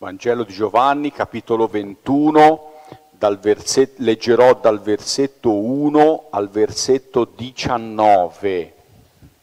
Vangelo di Giovanni, capitolo 21, dal verset- leggerò dal versetto 1 al versetto 19,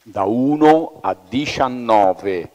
da 1 a 19.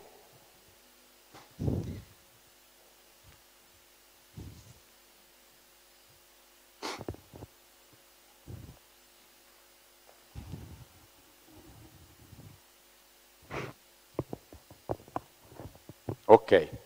Ok.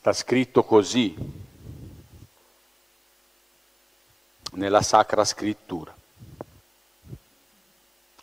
Sta scritto così nella Sacra Scrittura.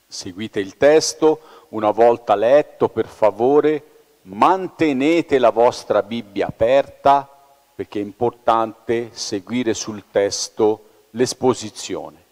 Seguite il testo, una volta letto per favore, mantenete la vostra Bibbia aperta perché è importante seguire sul testo l'esposizione.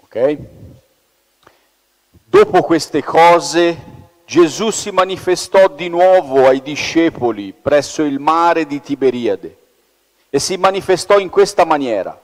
Ok? Dopo queste cose Gesù si manifestò di nuovo ai discepoli presso il mare di Tiberiade e si manifestò in questa maniera.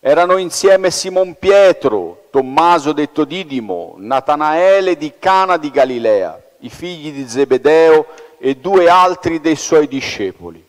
Erano insieme Simon Pietro, Tommaso detto Didimo, Natanaele di Cana di Galilea, i figli di Zebedeo e due altri dei suoi discepoli.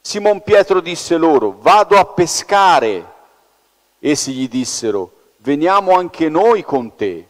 Simon Pietro disse loro, vado a pescare. Essi gli dissero, veniamo anche noi con te.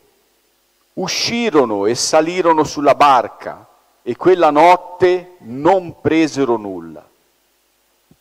Uscirono e salirono sulla barca e quella notte non presero nulla.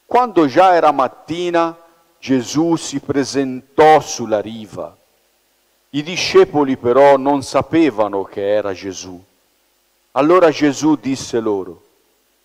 Quando già era mattina, Gesù si presentò sulla riva. I discepoli però non sapevano che era Gesù. Allora Gesù disse loro,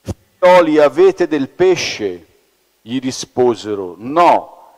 Figlioli, avete del pesce? Gli risposero, no.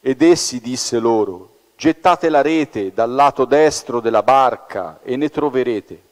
Ed essi disse loro, gettate la rete dal lato destro della barca e ne troverete.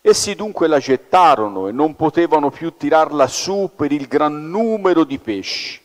Essi dunque la gettarono e non potevano più tirarla su per il gran numero di pesci.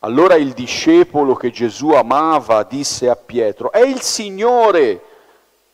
Allora il discepolo che Gesù amava disse a Pietro, è il Signore.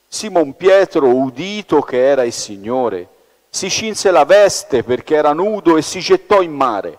Simon Pietro, udito che era il Signore, si cinse la veste perché era nudo e si gettò in mare.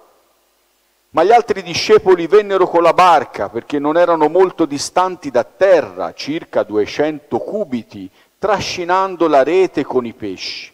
Ma gli altri discepoli vennero con la barca perché non erano molto distanti da terra, circa 200 cubiti, trascinando la rete con i pesci.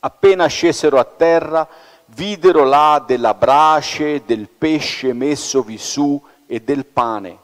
Appena scesero a terra, videro là della brace, del pesce messovi su e del pane.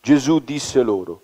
Gesù disse loro,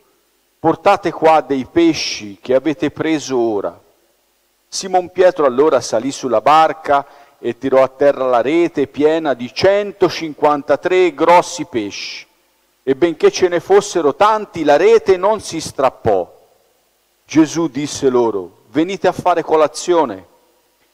portate qua dei pesci che avete preso ora. Simon Pietro allora salì sulla barca e tirò a terra la rete piena di 153 grossi pesci. E benché ce ne fossero tanti, la rete non si strappò. Gesù disse loro, venite a fare colazione.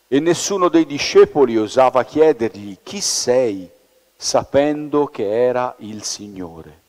E nessuno dei discepoli osava chiedergli, chi sei, sapendo che era il Signore.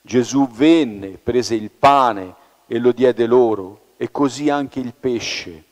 Gesù venne, prese il pane e lo diede loro, e così anche il pesce.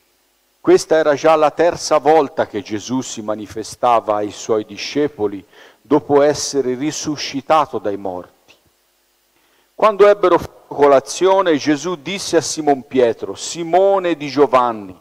Questa era già la terza volta che Gesù si manifestava ai suoi discepoli dopo essere risuscitato dai morti. Quando ebbero fatto colazione, Gesù disse a Simon Pietro, Simone di Giovanni,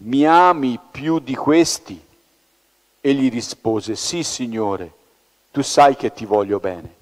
mi ami più di questi? E gli rispose, sì Signore, tu sai che ti voglio bene.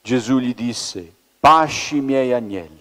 Gesù gli disse, pasci i miei agnelli.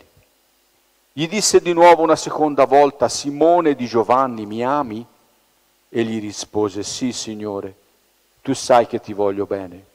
Gli disse di nuovo una seconda volta, Simone di Giovanni, mi ami? E gli rispose, sì, Signore, tu sai che ti voglio bene.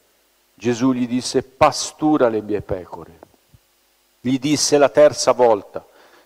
Gesù gli disse, pastura le mie pecore. Gli disse la terza volta,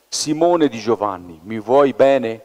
Simone di Giovanni, mi vuoi bene?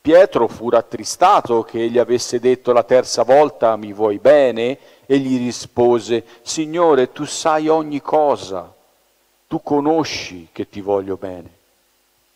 Pietro fu rattristato che egli avesse detto la terza volta, mi vuoi bene? E gli rispose, Signore, tu sai ogni cosa tu conosci che ti voglio bene.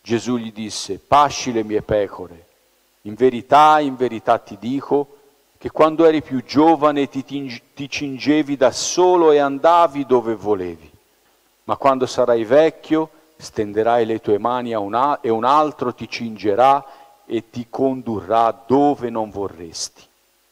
Gesù gli disse, pasci le mie pecore. In verità, in verità ti dico che quando eri più giovane ti, ti cingevi da solo e andavi dove volevi. Ma quando sarai vecchio stenderai le tue mani a un, e un altro ti cingerà e ti condurrà dove non vorresti.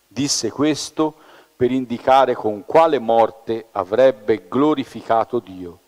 Disse questo per indicare con quale morte avrebbe glorificato Dio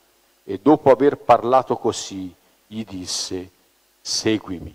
e dopo aver parlato così gli disse, seguimi.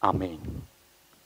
Amen.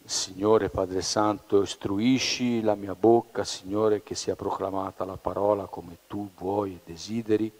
Signore Padre Santo, istruisci la mia bocca, Signore, che sia proclamata la parola come tu vuoi e desideri,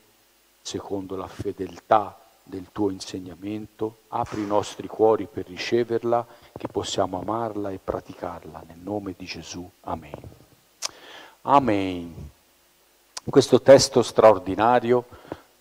secondo la fedeltà del tuo insegnamento, apri i nostri cuori per riceverla, che possiamo amarla e praticarla. Nel nome di Gesù. Amen. Amen. Questo testo straordinario,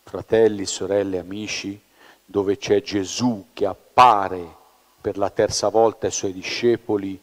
fratelli, sorelle, amici, dove c'è Gesù che appare per la terza volta ai suoi discepoli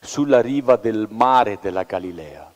sulla riva del mare della Galilea.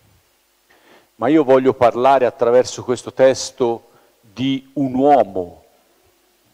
Ma io voglio parlare attraverso questo testo di un uomo,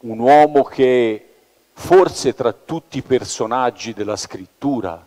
un uomo che forse tra tutti i personaggi della scrittura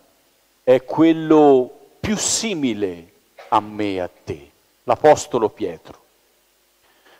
è quello più simile a me e a te, l'Apostolo Pietro.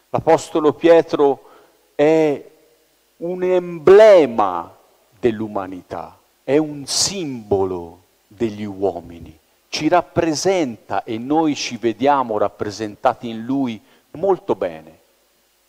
L'Apostolo Pietro è un emblema dell'umanità, è un simbolo degli uomini, ci rappresenta e noi ci vediamo rappresentati in lui molto bene,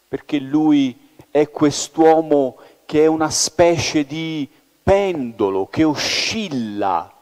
perché lui è quest'uomo che è una specie di pendolo che oscilla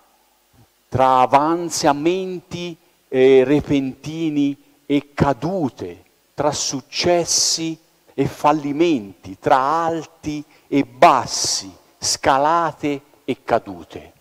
tra avanzamenti eh, repentini e cadute, tra successi e fallimenti, tra alti e bassi, scalate e cadute.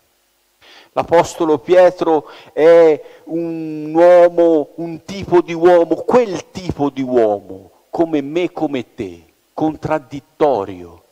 L'Apostolo Pietro è un uomo, un tipo di uomo, quel tipo di uomo, come me, come te, contraddittorio,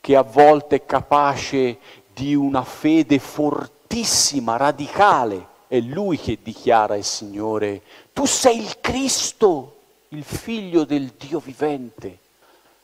che a volte è capace di una fede fortissima, radicale. È lui che dichiara al Signore, tu sei il Cristo, il figlio del Dio vivente.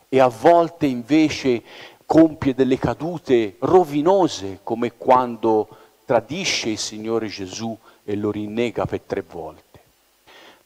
E a volte invece compie delle cadute rovinose, come quando tradisce il Signore Gesù e lo rinnega per tre volte.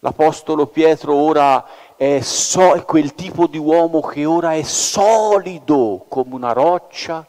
L'Apostolo Pietro ora è, so, è quel tipo di uomo che ora è solido come una roccia,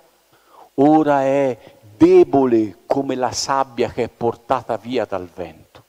ora è debole come la sabbia che è portata via dal vento.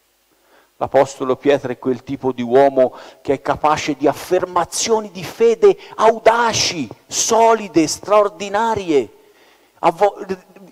L'Apostolo Pietro è quel tipo di uomo che è capace di affermazioni di fede audaci, solide, straordinarie,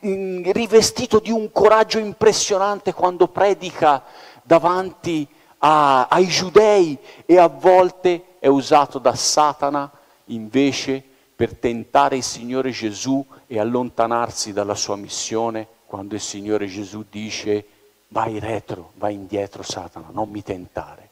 rivestito di un coraggio impressionante quando predica davanti a, ai giudei e a volte è usato da Satana invece per tentare il Signore Gesù e allontanarsi dalla sua missione quando il Signore Gesù dice vai retro, vai indietro Satana, non mi tentare.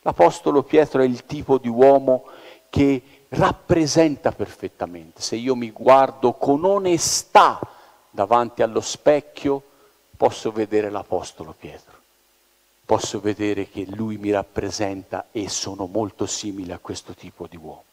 L'Apostolo Pietro è il tipo di uomo che rappresenta perfettamente. Se io mi guardo con onestà davanti allo specchio, posso vedere l'Apostolo Pietro. Posso vedere che lui mi rappresenta e sono molto simile a questo tipo di uomo.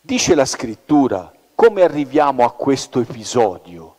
Dice la scrittura, come arriviamo a questo episodio?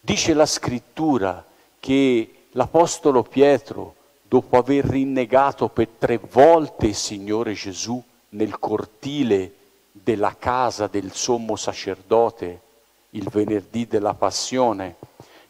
Dice la scrittura che l'Apostolo Pietro, dopo aver rinnegato per tre volte il Signore Gesù nel cortile della casa del sommo sacerdote il venerdì della passione,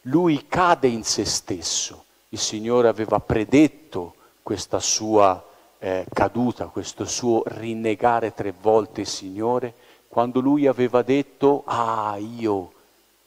lui cade in se stesso. Il Signore aveva predetto questa sua eh, caduta, questo suo rinnegare tre volte il Signore, quando lui aveva detto, ah, io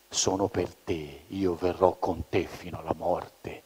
sono per te, io verrò con te fino alla morte.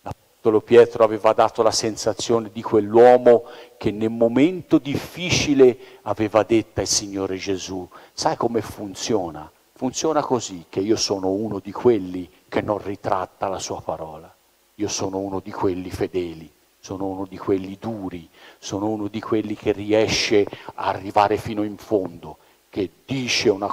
L'Apostolo Pietro aveva dato la sensazione di quell'uomo che nel momento difficile aveva detto al Signore Gesù, sai come funziona? Funziona così che io sono uno di quelli che non ritratta la sua parola, io sono uno di quelli fedeli, sono uno di quelli duri, sono uno di quelli che riesce a arrivare fino in fondo, che dice una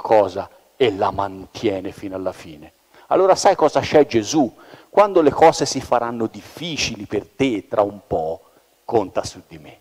cosa e la mantiene fino alla fine. Allora sai cosa c'è Gesù? Quando le cose si faranno difficili per te tra un po', conta su di me.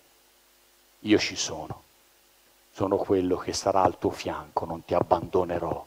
Io ci sono. Sono quello che sarà al tuo fianco, non ti abbandonerò.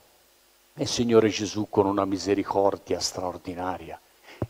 E Signore Gesù con una misericordia straordinaria,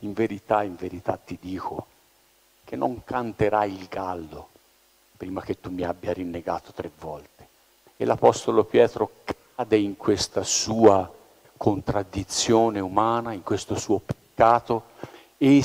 in verità, in verità ti dico che non canterai il gallo prima che tu mi abbia rinnegato tre volte. E l'Apostolo Pietro cade in questa sua contraddizione umana, in questo suo peccato e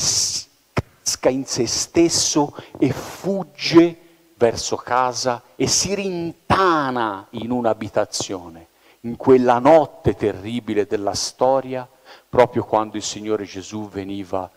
casca in se stesso e fugge verso casa e si rintana in un'abitazione, in quella notte terribile della storia, proprio quando il Signore Gesù veniva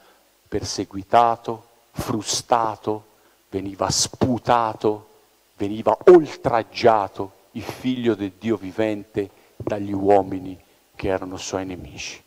perseguitato, frustato, veniva sputato, veniva oltraggiato il figlio del Dio vivente dagli uomini che erano suoi nemici.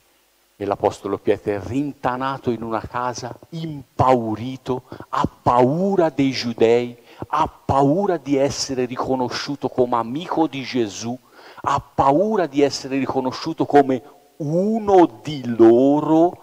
E l'Apostolo Pietro è rintanato in una casa, impaurito, ha paura dei giudei, ha paura di essere riconosciuto come amico di Gesù, ha paura di essere riconosciuto come uno di loro,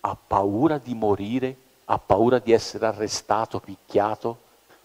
ha paura di morire, ha paura di essere arrestato, picchiato,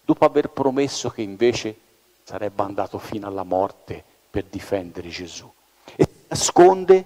dopo aver promesso che invece sarebbe andato fino alla morte per difendere Gesù. E si nasconde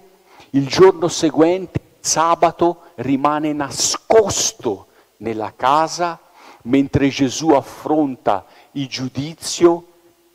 il giorno seguente, sabato, rimane nascosto nella casa mentre Gesù affronta il giudizio,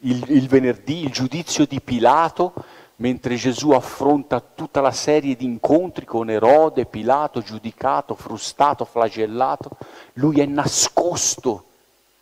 il, il venerdì, il giudizio di Pilato, mentre Gesù affronta tutta la serie di incontri con Erode, Pilato, giudicato, frustato, flagellato, lui è nascosto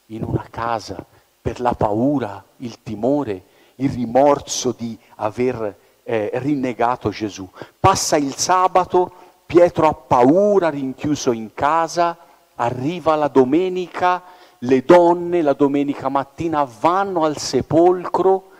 in una casa per la paura, il timore, il rimorso di aver eh, rinnegato Gesù. Passa il sabato, Pietro ha paura, rinchiuso in casa, arriva la domenica, le donne la domenica mattina vanno al sepolcro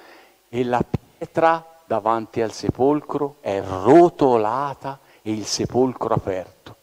e la pietra davanti al sepolcro è rotolata e il sepolcro aperto.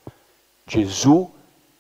Gesù,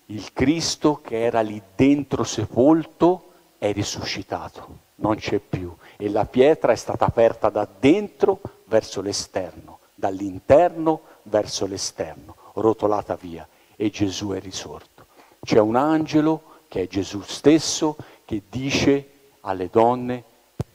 il Cristo che era lì dentro sepolto, è risuscitato, non c'è più. E la pietra è stata aperta da dentro verso l'esterno, dall'interno verso l'esterno, rotolata via. E Gesù è risorto. C'è un angelo che è Gesù stesso che dice alle donne,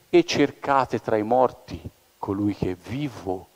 e cercate tra i morti colui che è vivo,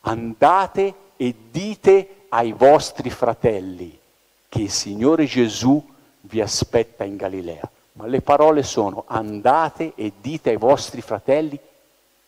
andate e dite ai vostri fratelli che il Signore Gesù vi aspetta in Galilea. Ma le parole sono andate e dite ai vostri fratelli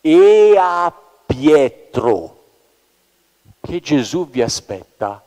e a Pietro che Gesù vi aspetta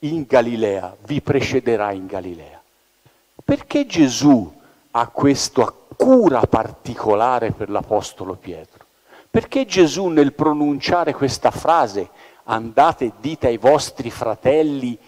in Galilea, vi precederà in Galilea. Perché Gesù ha questa cura particolare per l'Apostolo Pietro? Perché Gesù nel pronunciare questa frase, andate e dite ai vostri fratelli,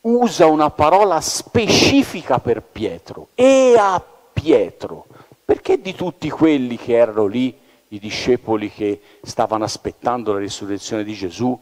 usa una parola specifica per Pietro, e a Pietro? Perché di tutti quelli che erano lì, i discepoli che stavano aspettando la risurrezione di Gesù,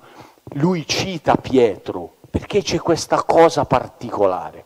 lui cita Pietro? Perché c'è questa cosa particolare?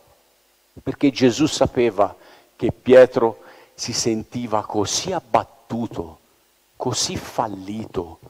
Perché Gesù sapeva che Pietro si sentiva così abbattuto, così fallito,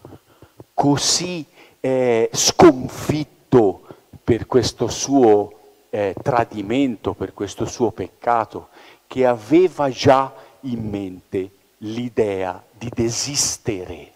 così eh, sconfitto per questo suo eh, tradimento, per questo suo peccato, che aveva già in mente l'idea di desistere,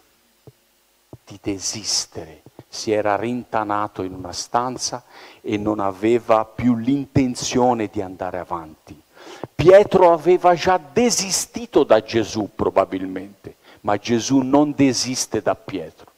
di desistere. Si era rintanato in una stanza e non aveva più l'intenzione di andare avanti. Pietro aveva già desistito da Gesù probabilmente ma Gesù non desiste da Pietro.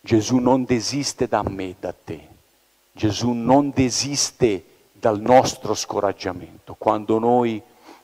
Gesù non desiste da me, da te. Gesù non desiste dal nostro scoraggiamento. Quando noi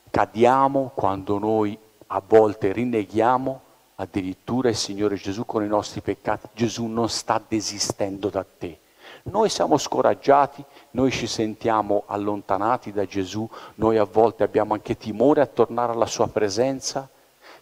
cadiamo, quando noi a volte rinneghiamo addirittura il Signore Gesù con i nostri peccati, Gesù non sta desistendo da te. Noi siamo scoraggiati, noi ci sentiamo allontanati da Gesù, noi a volte abbiamo anche timore a tornare alla sua presenza,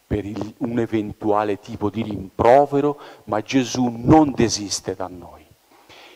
per il, un eventuale tipo di rimprovero, ma Gesù non desiste da noi.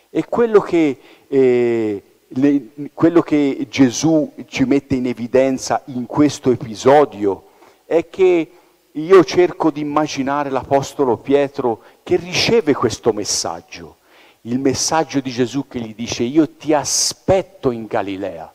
E quello che, eh, le, quello che Gesù ci mette in evidenza in questo episodio è che io cerco di immaginare l'Apostolo Pietro che riceve questo messaggio, il messaggio di Gesù che gli dice io ti aspetto in Galilea,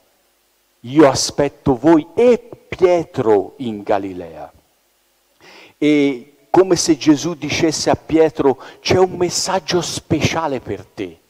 io aspetto voi e Pietro in Galilea. E come se Gesù dicesse a Pietro, c'è un messaggio speciale per te.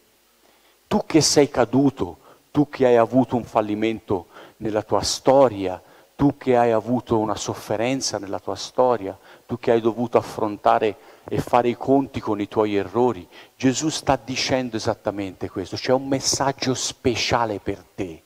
Tu che sei caduto, tu che hai avuto un fallimento nella tua storia, tu che hai avuto una sofferenza nella tua storia, tu che hai dovuto affrontare e fare i conti con i tuoi errori, Gesù sta dicendo esattamente questo, c'è un messaggio speciale per te,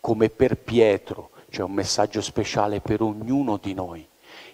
come per Pietro, c'è un messaggio speciale per ognuno di noi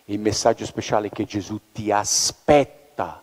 il messaggio speciale che Gesù ti aspetta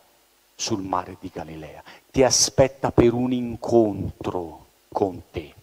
sul mare di Galilea, ti aspetta per un incontro con te.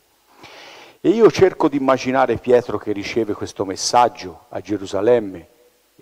E io cerco di immaginare Pietro che riceve questo messaggio a Gerusalemme,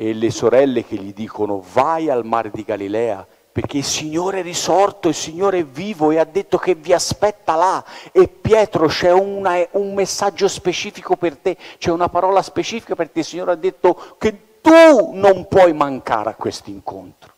e le sorelle che gli dicono vai al mare di Galilea perché il Signore è risorto, il Signore è vivo e ha detto che vi aspetta là. E Pietro c'è una, un messaggio specifico per te, c'è una parola specifica per te. Il Signore ha detto che tu non puoi mancare a questo incontro.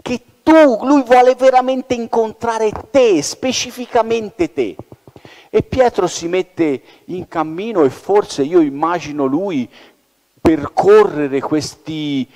Che tu, lui vuole veramente incontrare te, specificamente te. E Pietro si mette in cammino e forse io immagino lui percorrere questi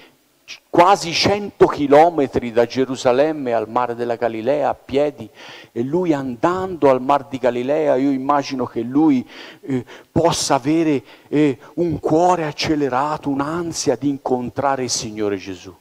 quasi 100 chilometri da Gerusalemme al mare della Galilea a piedi e lui andando al mar di Galilea, io immagino che lui eh, possa avere eh, un cuore accelerato, un'ansia di incontrare il Signore Gesù.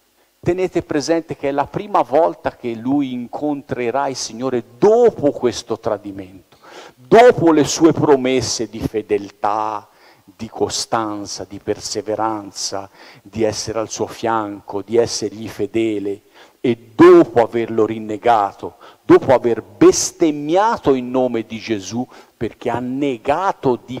Tenete presente che è la prima volta che lui incontrerà il Signore dopo questo tradimento, dopo le sue promesse di fedeltà, di costanza, di perseveranza, di essere al suo fianco, di essergli fedele e dopo averlo rinnegato, dopo aver bestemmiato in nome di Gesù perché ha negato di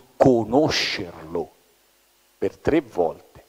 conoscerlo per tre volte,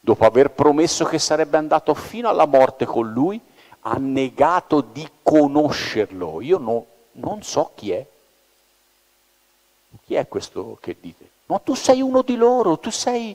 dopo aver promesso che sarebbe andato fino alla morte con lui, ha negato di conoscerlo. Io no, non so chi è. Chi è questo che dite? No, tu sei uno di loro, tu sei...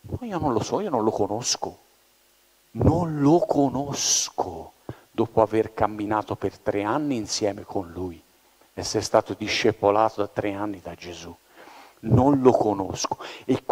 No, io non lo so, io non lo conosco. Non lo conosco dopo aver camminato per tre anni insieme con lui, essere stato discepolato da tre anni da Gesù. Non lo conosco. E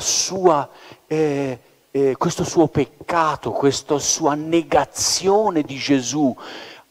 sua, eh, eh, questo suo peccato, questa sua negazione di Gesù,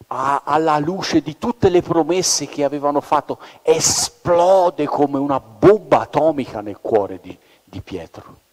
a, alla luce di tutte le promesse che avevano fatto, esplode come una bomba atomica nel cuore di, di Pietro.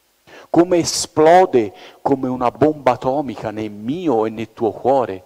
Come esplode come una bomba atomica nel mio e nel tuo cuore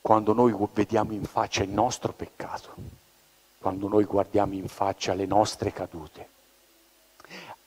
quando noi vediamo in faccia il nostro peccato, quando noi guardiamo in faccia le nostre cadute.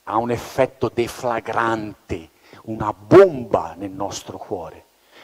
Ha un effetto deflagrante, una bomba nel nostro cuore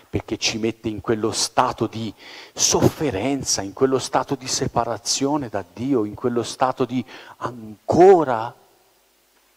perché ci mette in quello stato di sofferenza, in quello stato di separazione da Dio, in quello stato di ancora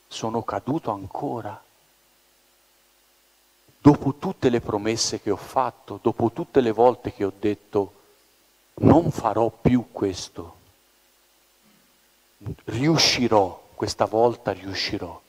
sono caduto ancora. Dopo tutte le promesse che ho fatto, dopo tutte le volte che ho detto non farò più questo, riuscirò, questa volta riuscirò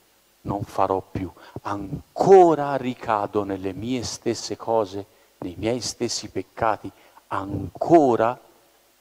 non farò più. Ancora ricado nelle mie stesse cose, nei miei stessi peccati, ancora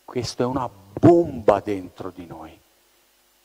questa è una bomba dentro di noi.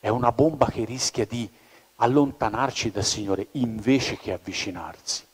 È una bomba che rischia di allontanarci dal Signore invece che avvicinarsi.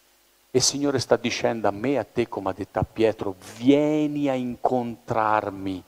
E il Signore sta dicendo a me e a te, come ha detto a Pietro, vieni a incontrarmi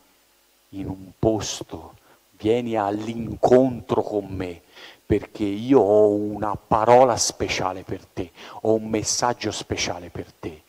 in un posto, vieni all'incontro con me, perché io ho una parola speciale per te, ho un messaggio speciale per te.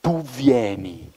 Tu vieni.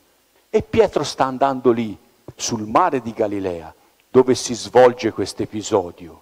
E Pietro sta andando lì, sul mare di Galilea, dove si svolge questo episodio.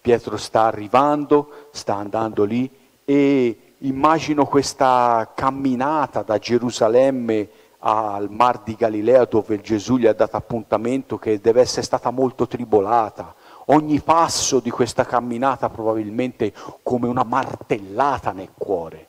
Pietro sta arrivando, sta andando lì e immagino questa camminata da Gerusalemme al mar di Galilea dove Gesù gli ha dato appuntamento che deve essere stata molto tribolata, ogni passo di questa camminata probabilmente come una martellata nel cuore.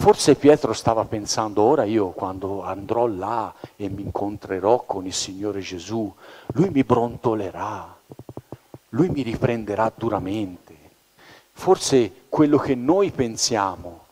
Forse Pietro stava pensando, ora io quando andrò là e mi incontrerò con il Signore Gesù, lui mi brontolerà, lui mi riprenderà duramente. Forse quello che noi pensiamo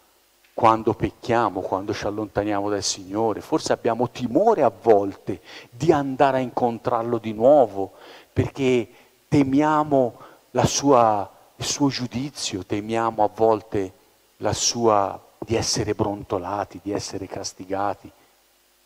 quando pecchiamo, quando ci allontaniamo dal Signore, forse abbiamo timore a volte di andare a incontrarlo di nuovo, perché temiamo sua, il suo giudizio, temiamo a volte la sua, di essere brontolati, di essere castigati,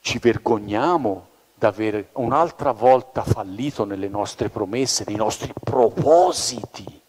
ci vergogniamo di aver un'altra volta fallito nelle nostre promesse, nei nostri propositi.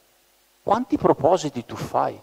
Quanti propositi tu fai?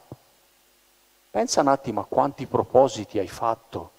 Pensa un attimo a quanti propositi hai fatto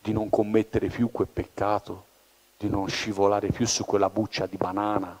di non commettere più quel peccato, di non scivolare più su quella buccia di banana,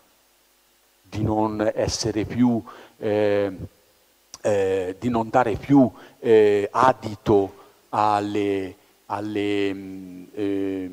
di non essere più, eh, eh, di non dare più eh, adito alle, alle, eh,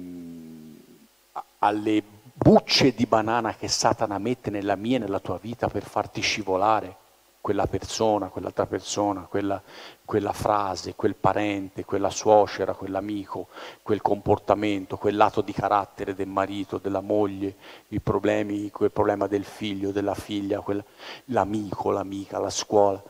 alle bucce di banana che Satana mette nella mia e nella tua vita per farti scivolare. quella persona, quell'altra persona, quella, quella frase, quel parente, quella suocera, quell'amico, quel comportamento, quel lato di carattere del marito, della moglie, i problemi, quel problema del figlio, della figlia, quel, l'amico, l'amica, la scuola.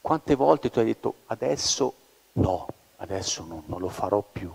Quante volte tu hai detto adesso no, adesso no, non lo farò più.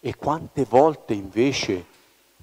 E quante volte invece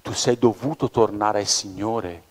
tu sei dovuto tornare al Signore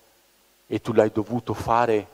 e tu l'hai dovuto fare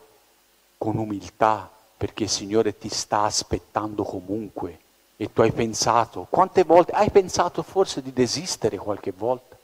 con umiltà perché il Signore ti sta aspettando comunque e tu hai pensato, quante volte hai pensato forse di desistere qualche volta?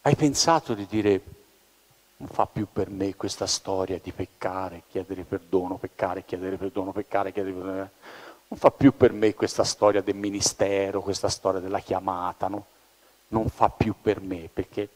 Hai pensato di dire non fa più per me questa storia di peccare, chiedere perdono, peccare, chiedere perdono, peccare, chiedere perdono. Non fa più per me questa storia del ministero, questa storia della chiamata, no? Non fa più per me perché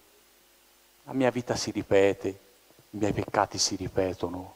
la mia vita si ripete, i miei peccati si ripetono.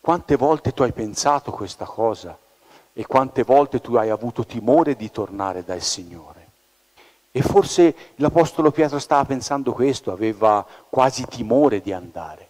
Quante volte tu hai pensato questa cosa e quante volte tu hai avuto timore di tornare dal Signore? E forse l'Apostolo Pietro stava pensando questo, aveva quasi timore di andare.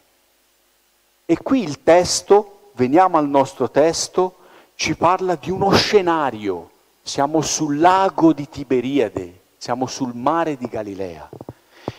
E qui il testo, veniamo al nostro testo, ci parla di uno scenario. Siamo sul lago di Tiberiade, siamo sul mare di Galilea.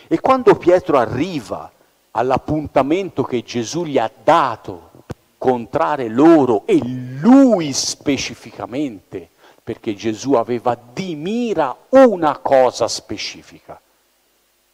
E quando Pietro arriva all'appuntamento che Gesù gli ha dato incontrare loro e lui specificamente, perché Gesù aveva di mira una cosa specifica,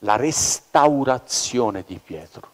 la restaurazione di Pietro,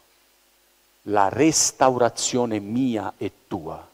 la restaurazione mia e tua.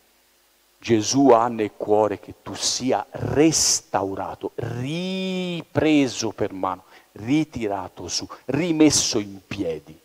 Gesù ha nel cuore che tu sia restaurato, ripreso per mano, ritirato su, rimesso in piedi.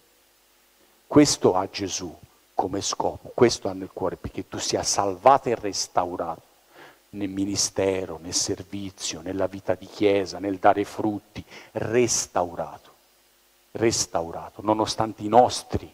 Questo ha Gesù come scopo, questo ha nel cuore, perché tu sia salvato e restaurato nel ministero, nel servizio, nella vita di chiesa, nel dare frutti, restaurato, restaurato, nonostante i nostri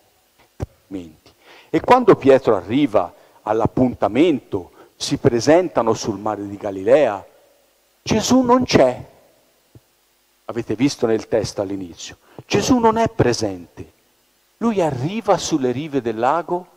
tradimenti. E quando Pietro arriva all'appuntamento, si presentano sul mare di Galilea, Gesù non c'è. Avete visto nel testo all'inizio. Gesù non è presente. Lui arriva sulle rive del lago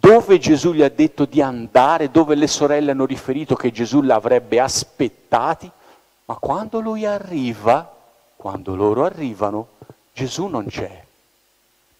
dove Gesù gli ha detto di andare, dove le sorelle hanno riferito che Gesù l'avrebbe aspettati, ma quando lui arriva, quando loro arrivano, Gesù non c'è.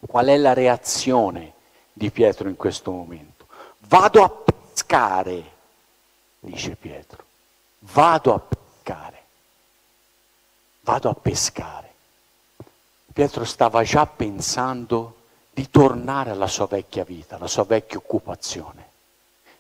Qual è la reazione di Pietro in questo momento? Vado a pescare, dice Pietro, vado a pescare, vado a pescare. Pietro stava già pensando di tornare alla sua vecchia vita, alla sua vecchia occupazione.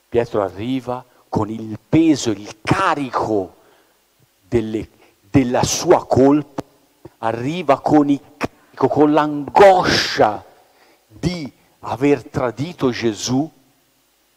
Pietro arriva con il peso, il carico delle, della sua colpa, arriva con il con l'angoscia di aver tradito Gesù,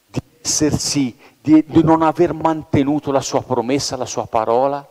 di, essersi, di, di non aver mantenuto la sua promessa, la sua parola,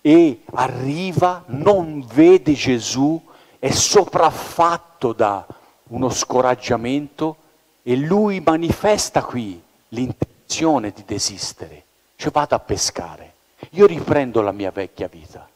e arriva, non vede Gesù, è sopraffatto da uno scoraggiamento e lui manifesta qui l'intenzione di desistere. Cioè vado a pescare, io riprendo la mia vecchia vita,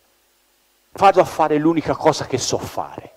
vado a fare l'unica cosa che so fare.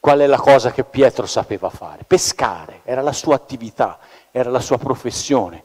Qual è la cosa che Pietro sapeva fare? Pescare, era la sua attività, era la sua professione.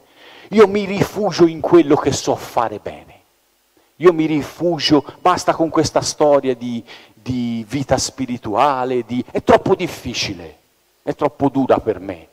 Io mi rifugio in quello che so fare bene. Io mi rifugio, basta con questa storia di, di vita spirituale, di... è troppo difficile, è troppo dura per me,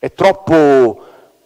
è troppo...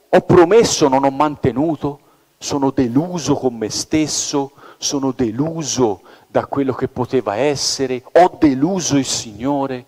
ho promesso, non ho mantenuto, sono deluso con me stesso, sono deluso da quello che poteva essere, ho deluso il Signore,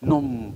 non,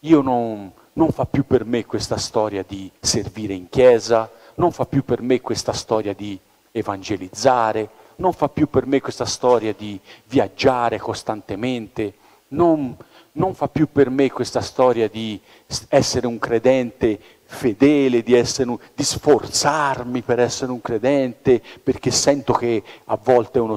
io non, non fa più per me questa storia di servire in chiesa, non fa più per me questa storia di evangelizzare, non fa più per me questa storia di viaggiare costantemente, non, non fa più per me questa storia di essere un credente fedele, di, un, di, sforzarmi per essere un credente, perché sento che a volte è uno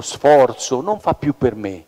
sforzo, non fa più per me.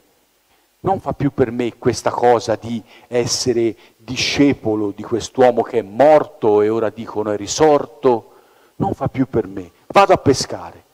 Non fa più per me questa cosa di essere discepolo di quest'uomo che è morto e ora dicono è risorto, non fa più per me. Vado a pescare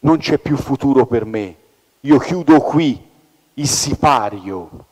non c'è più futuro per me. Io chiudo qui il sipario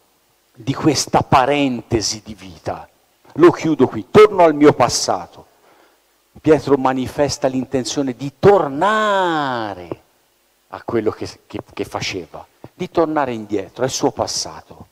di questa parentesi di vita. Lo chiudo qui, torno al mio passato. Pietro manifesta l'intenzione di tornare a quello che, che, che faceva, di tornare indietro, al suo passato.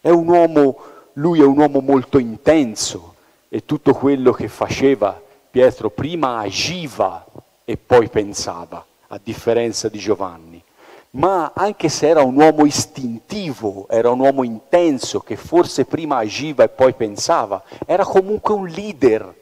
È un uomo, lui è un uomo molto intenso e tutto quello che faceva Pietro prima agiva e poi pensava, a differenza di Giovanni. Ma anche se era un uomo istintivo, era un uomo intenso che forse prima agiva e poi pensava, era comunque un leader.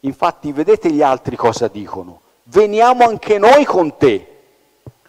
Infatti vedete gli altri cosa dicono? Veniamo anche noi con te.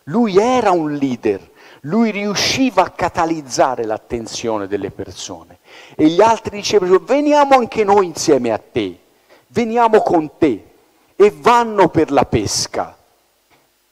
Lui era un leader, lui riusciva a catalizzare l'attenzione delle persone. E gli altri dicevano, veniamo anche noi insieme a te, veniamo con te. E vanno per la pesca,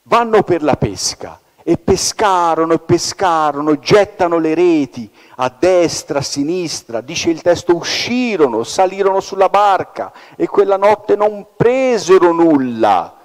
vanno per la pesca. E pescarono e pescarono, gettano le reti a destra, a sinistra, dice il testo, uscirono, salirono sulla barca e quella notte non presero nulla.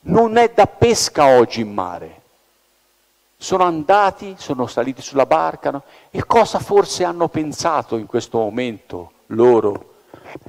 Non è da pesca oggi in mare. Sono andati, sono saliti sulla barca no? e cosa forse hanno pensato in questo momento loro?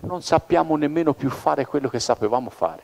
Non sappiamo nemmeno più fare quello che sapevamo fare.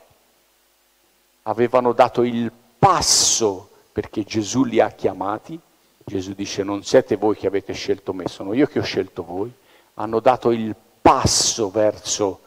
Avevano dato il passo perché Gesù li ha chiamati. Gesù dice non siete voi che avete scelto me, sono io che ho scelto voi. Hanno dato il passo verso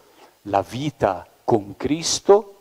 la vita con Cristo.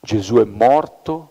Gesù è morto,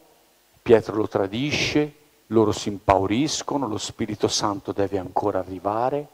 Pietro lo tradisce, loro si impauriscono, lo Spirito Santo deve ancora arrivare,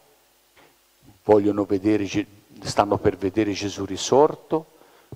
vogliono vedere, stanno per vedere Gesù risorto,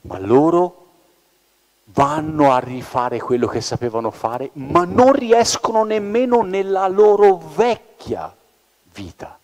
ma loro vanno a rifare quello che sapevano fare, ma non riescono nemmeno nella loro vecchia vita.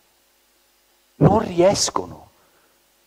Non riescono.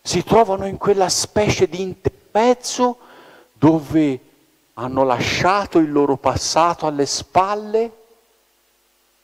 Si trovano in quella specie di interpezzo dove hanno lasciato il loro passato alle spalle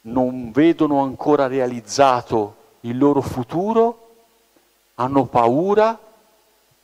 non vedono ancora realizzato il loro futuro, hanno paura,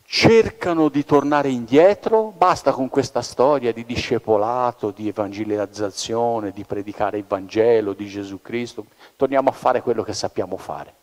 cercano di tornare indietro, basta con questa storia di discepolato, di evangelizzazione, di predicare il Vangelo di Gesù Cristo, torniamo a fare quello che sappiamo fare.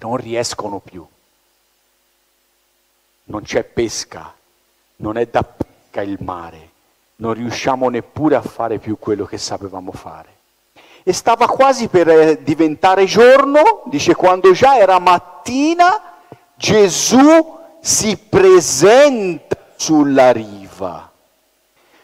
Non riescono più. Non c'è pesca, non è da pesca il mare, non riusciamo neppure a fare più quello che sapevamo fare e stava quasi per eh, diventare giorno, dice quando già era mattina, Gesù si presenta sulla riva.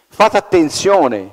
Fate attenzione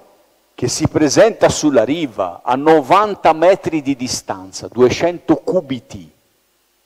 che si presenta sulla riva a 90 metri di distanza, 200 cubiti,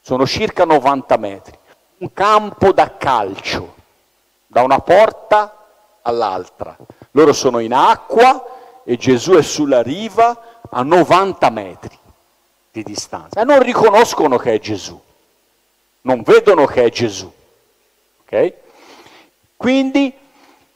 sono circa 90 metri, un campo da calcio, da una porta all'altra. Loro sono in acqua e Gesù è sulla riva a 90 metri di distanza e non riconoscono che è Gesù, non vedono che è Gesù. Okay? Quindi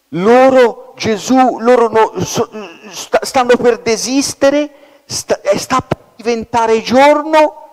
loro, Gesù, loro no, sta, stanno per desistere, sta, sta per diventare giorno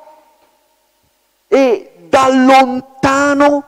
e da lontano,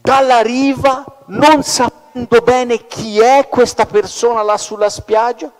dalla riva, non sapendo bene chi è questa persona là sulla spiaggia,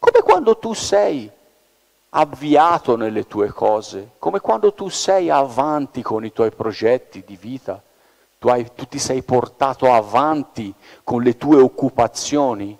come quando tu sei avviato nelle tue cose, come quando tu sei avanti con i tuoi progetti di vita, tu, hai, tu ti sei portato avanti con le tue occupazioni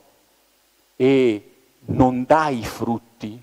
e non dai frutti,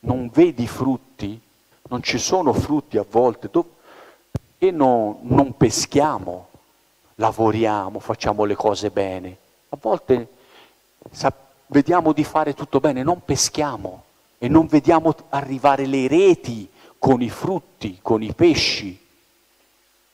non vedi frutti, non ci sono frutti a volte, e no, non peschiamo, lavoriamo, facciamo le cose bene. A volte vediamo di fare tutto bene, non peschiamo e non vediamo arrivare le reti con i frutti, con i pesci.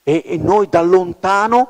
E, e noi da lontano,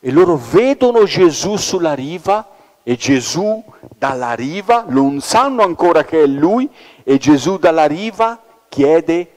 e loro vedono Gesù sulla riva, e Gesù dalla riva, non sanno ancora che è lui, e Gesù dalla riva chiede,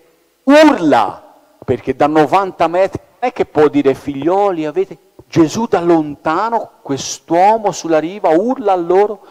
urla, perché da 90 metri non è che può dire figlioli, avete... Gesù da lontano, quest'uomo sulla riva, urla a loro,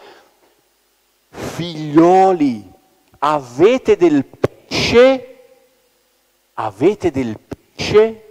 figlioli, avete del pesce? Avete del pesce?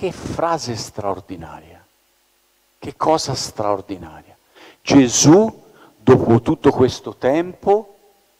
Che frase straordinaria, che cosa straordinaria. Gesù, dopo tutto questo tempo,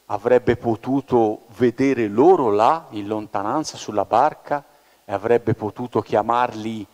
avrebbe potuto vedere loro là, in lontananza, sulla barca, e avrebbe potuto chiamarli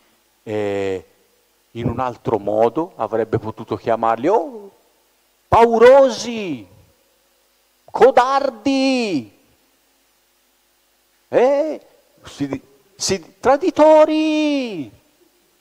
eh, In un altro modo avrebbe potuto chiamarli, oh, paurosi, codardi, eh, si, si, traditori.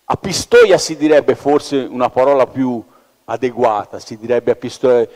A Pistoia si direbbe forse una parola più adeguata, si direbbe a Pistoia,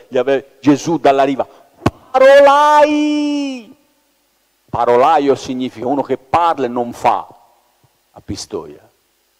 Gesù dalla riva, parolai. Parolaio significa uno che parla e non fa, a Pistoia,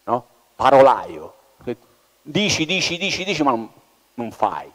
no? Parolaio. Dici, dici, dici, dici, ma non, non fai.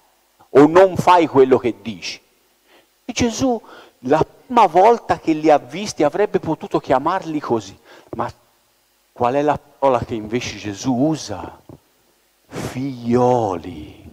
O non fai quello che dici. E Gesù la prima volta che li ha visti avrebbe potuto chiamarli così, ma qual è la parola che invece Gesù usa? Figlioli,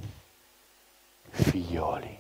figlioli.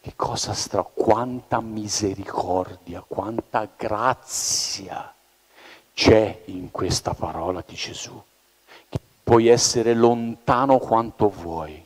Che cosa stra... quanta misericordia, quanta grazia c'è in questa parola di Gesù. Puoi essere lontano quanto vuoi,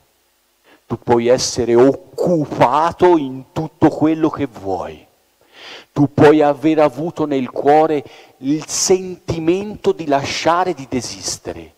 tu puoi essere occupato in tutto quello che vuoi, tu puoi aver avuto nel cuore il sentimento di lasciare di desistere,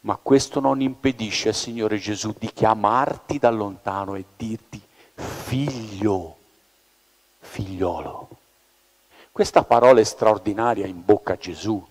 ma questo non impedisce al Signore Gesù di chiamarti da lontano e dirti figlio, figliolo. Questa parola è straordinaria in bocca a Gesù,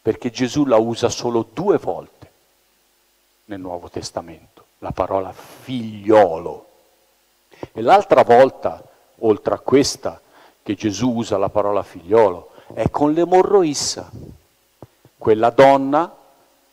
perché Gesù la usa solo due volte nel Nuovo Testamento, la parola figliolo. E l'altra volta, oltre a questa, che Gesù usa la parola figliolo, è con l'emorroissa, quella donna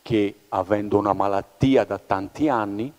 che avendo una malattia da tanti anni,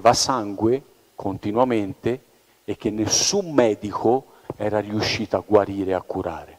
va sangue continuamente e che nessun medico era riuscito a guarire e a curare.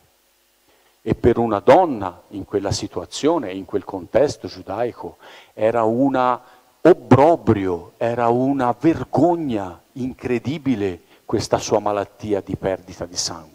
E per una donna in quella situazione, in quel contesto giudaico, era un obbrobrio, era una vergogna incredibile questa sua malattia di perdita di sangue.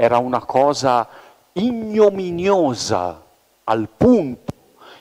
Era una cosa ignominiosa al punto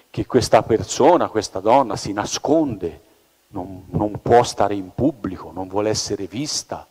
che questa persona, questa donna si nasconde non, non può stare in pubblico, non vuole essere vista.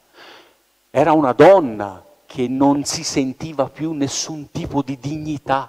Era una donna che non si sentiva più nessun tipo di dignità.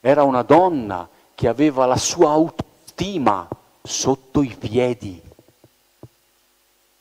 Era una donna che aveva la sua autostima sotto i piedi,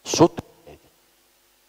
sotto i piedi,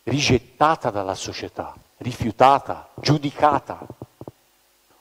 rigettata dalla società, rifiutata, giudicata.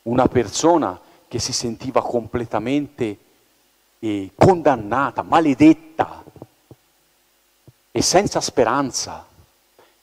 Una persona che si sentiva completamente e condannata, maledetta e senza speranza.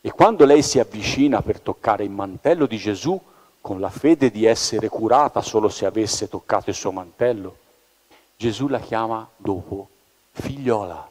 E quando lei si avvicina per toccare il mantello di Gesù, con la fede di essere curata solo se avesse toccato il suo mantello, Gesù la chiama dopo figliola,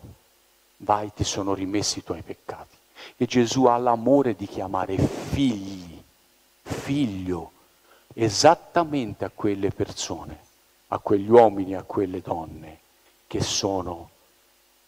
vai ti sono rimessi i tuoi peccati. E Gesù ha l'amore di chiamare figli, figlio, esattamente a quelle persone a quegli uomini, a quelle donne che sono,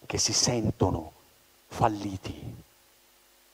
che si sentono falliti,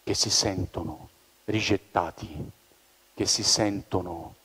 che si sentono rigettati, che si sentono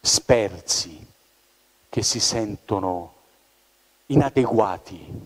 spersi, che si sentono inadeguati,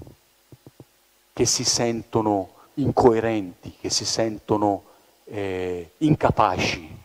che si sentono incoerenti, che si sentono eh, incapaci,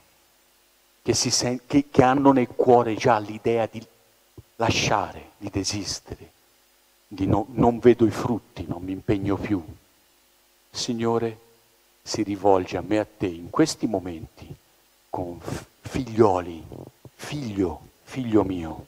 che, sen- che, che hanno nel cuore già l'idea di lasciare, di desistere, di no, non vedo i frutti, non mi impegno più. Signore si rivolge a me e a te in questi momenti con figlioli, figlio, figlio mio.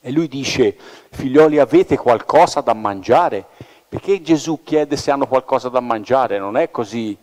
E lui dice, figlioli avete qualcosa da mangiare? Perché Gesù chiede se hanno qualcosa da mangiare? Non è così.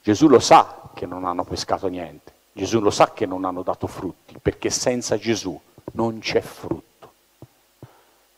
Gesù lo sa che non hanno pescato niente. Gesù lo sa che non hanno dato frutti, perché senza Gesù non c'è frutto.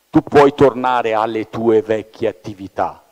Tu puoi tornare alle tue vecchie attività,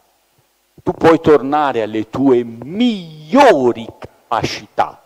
tu puoi tornare alle tue migliori capacità.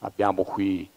Abbiamo qui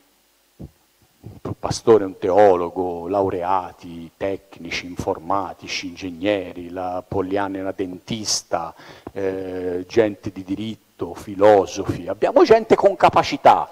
un pastore, un teologo, laureati, tecnici, informatici, ingegneri, la Pogliana è una dentista, eh, gente di diritto, filosofi, abbiamo gente con capacità,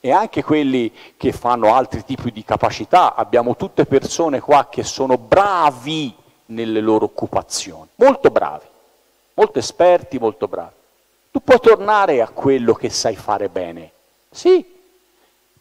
e anche quelli che fanno altri tipi di capacità, abbiamo tutte persone qua che sono bravi nelle loro occupazioni, molto bravi, molto esperti, molto bravi. Tu puoi tornare a quello che sai fare bene, sì,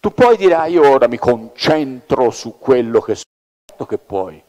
tu puoi dire, ah, io ora mi concentro su quello che so, che puoi,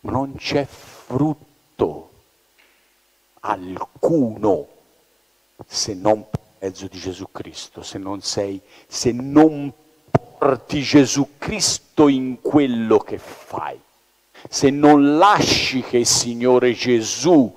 ma non c'è frutto alcuno se non per mezzo di Gesù Cristo, se non sei, se non porti Gesù Cristo in quello che fai, se non lasci che il Signore Gesù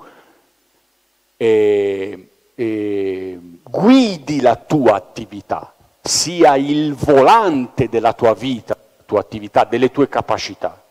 eh, eh, guidi la tua attività, sia il volante della tua vita, tua attività, delle tue capacità,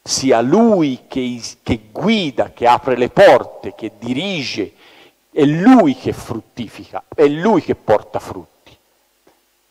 sia Lui che, che guida, che apre le porte, che dirige, è Lui che fruttifica, è Lui che porta frutti,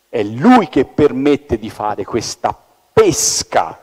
è Lui che permette di fare questa pesca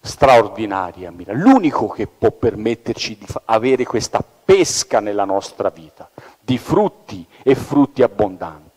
straordinaria, l'unico che può permetterci di avere questa pesca nella nostra vita, di frutti e frutti abbondanti.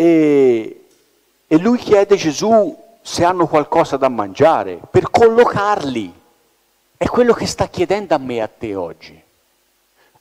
E, e lui chiede a Gesù se hanno qualcosa da mangiare per collocarli è quello che sta chiedendo a me e a te oggi.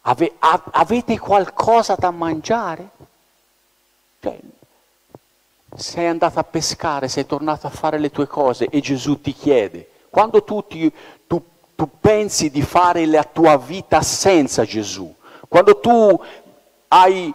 Ave, a, avete qualcosa da mangiare? Cioè, sei andato a pescare, sei tornato a fare le tue cose e Gesù ti chiede, quando tu, ti, tu, tu pensi di fare la tua vita senza Gesù, quando tu hai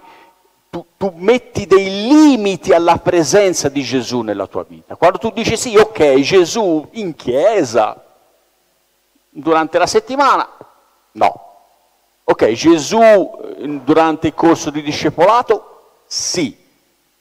tu, tu, metti dei limiti alla presenza di Gesù nella tua vita. Quando tu dici sì, ok, Gesù in chiesa, durante la settimana? No. Ok, Gesù eh, durante il corso di discepolato? Sì.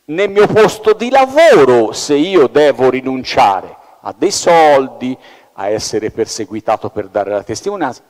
Nel mio posto di lavoro, se io devo rinunciare a dei soldi, a essere perseguitato per dare la testimonianza?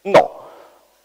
No.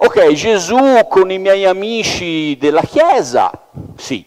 Ok, Gesù con i miei amici della Chiesa? Sì.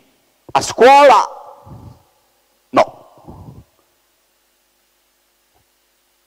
A scuola?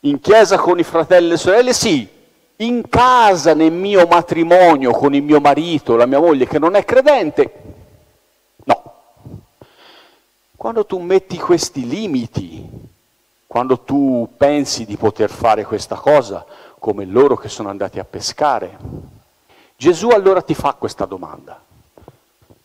In chiesa con i fratelli e le sorelle? Sì. In casa, nel mio matrimonio, con il mio marito, la mia moglie che non è credente? No. Quando tu metti questi limiti, quando tu pensi di poter fare questa cosa, come loro che sono andati a pescare, Gesù allora ti fa questa domanda.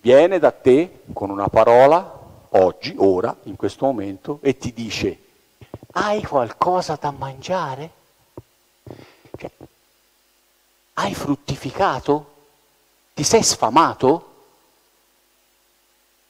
Viene da te con una parola, oggi, ora, in questo momento, e ti dice, hai qualcosa da mangiare? Cioè, hai fruttificato? Ti sei sfamato?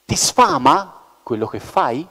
Ti sfama quello che fai?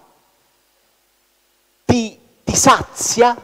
Ti, ti sazia?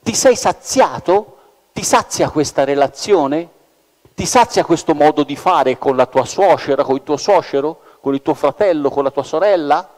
Ti sei saziato? Ti sazia questa relazione? Ti sazia questo modo di fare con la tua suocera, con il tuo suocero, con il tuo fratello, con la tua sorella?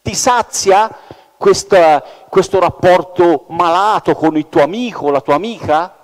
Ti sazia questa, questo rapporto malato con il tuo amico, la tua amica?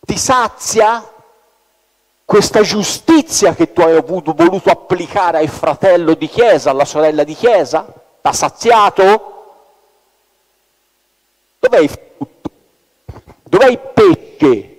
Ti sazia questa giustizia che tu hai avuto, voluto applicare al fratello di chiesa, alla sorella di chiesa? T'ha saziato? Dov'è il frutto? Dov'è il pesce?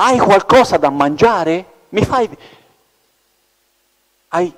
Hai qualcosa da mangiare? Mi fai... Hai,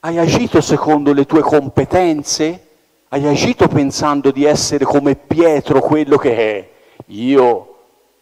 hai agito secondo le tue competenze? Hai agito pensando di essere come Pietro, quello che è. Io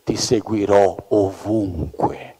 ti seguirò ovunque,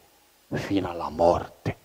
fino alla morte.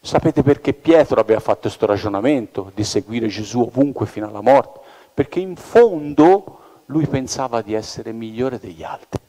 Sapete perché Pietro aveva fatto questo ragionamento di seguire Gesù ovunque fino alla morte? Perché in fondo lui pensava di essere migliore degli altri.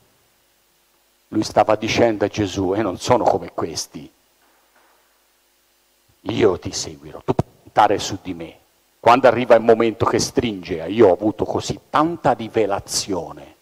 Lui stava dicendo a Gesù, e eh, non sono come questi, io ti seguirò, tu puoi contare su di me, quando arriva il momento che stringe, io ho avuto così tanta rivelazione,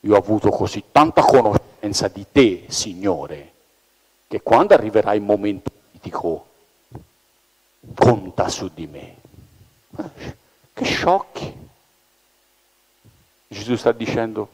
io ho avuto così tanta conoscenza di te, Signore, che quando arriverà il momento critico, conta su di me. Che sciocchi! Gesù sta dicendo,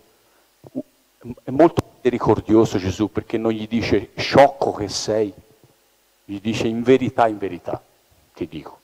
è molto misericordioso Gesù perché non gli dice sciocco che sei, gli dice in verità, in verità, ti dico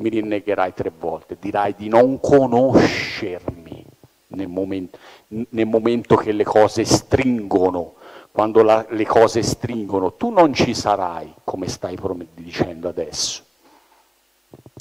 mi rinnegherai tre volte, dirai di non conoscermi nel momento, nel momento che le cose stringono, quando la, le cose stringono, tu non ci sarai come stai dicendo adesso.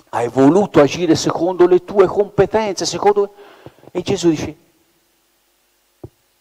Hai voluto agire secondo le tue competenze, secondo... E Gesù dice,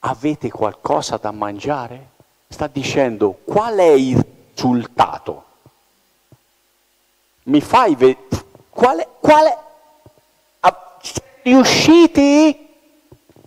avete qualcosa da mangiare? Sta dicendo, qual è il risultato? Mi fai vedere quale, quale, riusciti?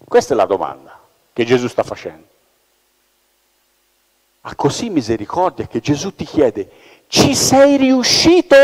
Questa è la domanda che Gesù sta facendo. Ha così misericordia che Gesù ti chiede, ci sei riuscito?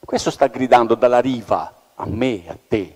Questo sta gridando dalla riva a me, a te.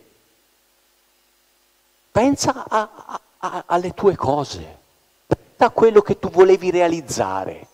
Pensa a, a, alle tue cose, pensa a quello che tu volevi realizzare,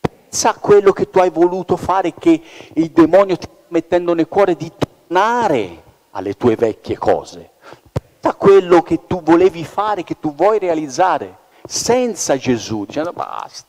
pensa a quello che tu hai voluto fare che il demonio ti sta mettendo nel cuore di tornare alle tue vecchie cose, pensa a quello che tu volevi fare, che tu vuoi realizzare senza Gesù, dicendo basta.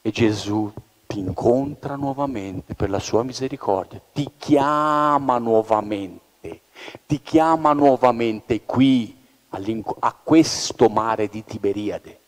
E Gesù ti incontra nuovamente per la sua misericordia, ti chiama nuovamente, ti chiama nuovamente qui a questo mare di Tiberiade,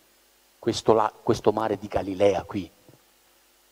questo, la, questo mare di Galilea qui,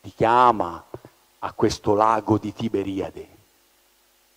ti chiama a questo lago di Tiberiade,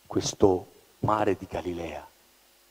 questo mare di Galilea.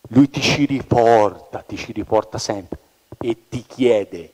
Lui ti ci riporta, ti ci riporta sempre e ti chiede,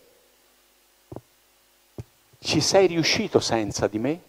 ci sei riuscito senza di me?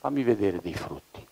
Fammi vedere dei frutti.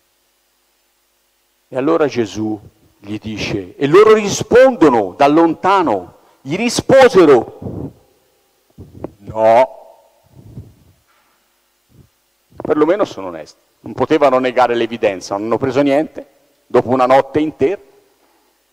E allora Gesù gli dice, e loro rispondono da lontano, gli risposero, no, perlomeno sono onesti, non potevano negare l'evidenza, non hanno preso niente, dopo una notte intera.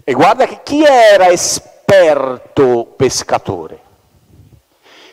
E guarda che chi era esperto pescatore?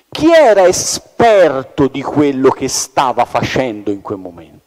Chi era esperto di quello che stava facendo in quel momento?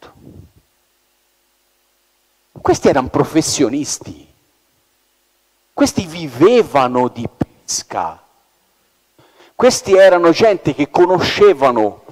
Questi erano professionisti, questi vivevano di pesca, questi erano gente che conoscevano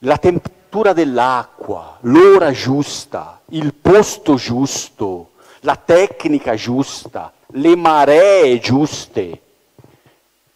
la temperatura dell'acqua, l'ora giusta, il posto giusto, la tecnica giusta, le maree giuste.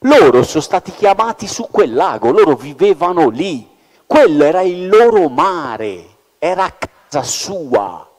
Loro sono stati chiamati su quel lago, loro vivevano lì, quello era il loro mare, era casa sua,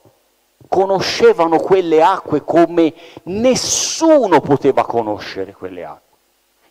conoscevano quelle acque come nessuno poteva conoscere quelle acque.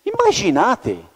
Immaginate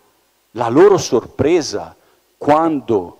la loro sorpresa quando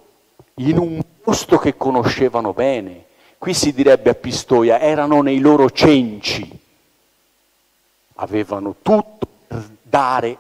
in un posto che conoscevano bene, qui si direbbe a Pistoia, erano nei loro cenci, avevano tutto per dare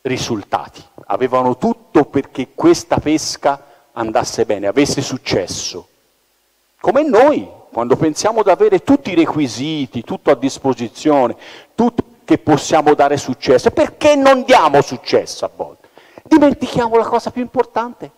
risultati, avevano tutto perché questa pesca andasse bene, avesse successo. Come noi, quando pensiamo di avere tutti i requisiti, tutto a disposizione, tutto che possiamo dare successo, perché non diamo successo a volte? Dimentichiamo la cosa più importante,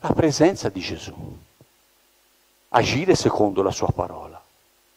la presenza di Gesù, agire secondo la sua parola.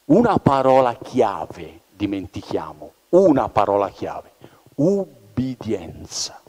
Una parola chiave dimentichiamo, una parola chiave, ubbidienza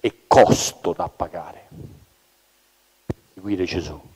e costo da pagare seguire Gesù.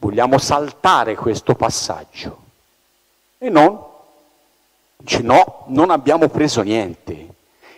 Vogliamo saltare questo passaggio e non, dice no, non abbiamo preso niente.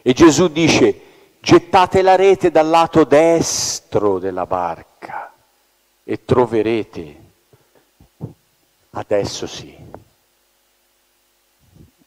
E Gesù dice gettate la rete dal lato destro della barca e troverete Adesso sì,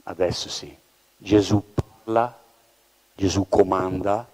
adesso sì. Gesù parla, Gesù comanda,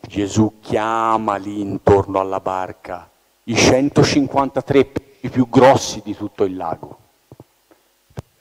Gesù chiama lì intorno alla barca i 153 pesci più grossi di tutto il lago.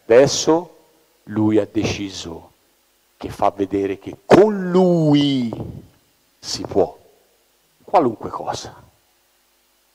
Adesso lui ha deciso che fa vedere che con lui si può qualunque cosa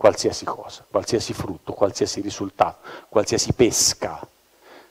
qualsiasi cosa, qualsiasi frutto, qualsiasi risultato, qualsiasi pesca.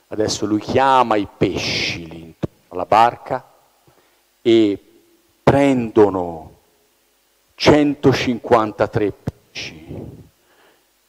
Adesso lui chiama i pesci lì intorno alla barca e prendono 153 pesci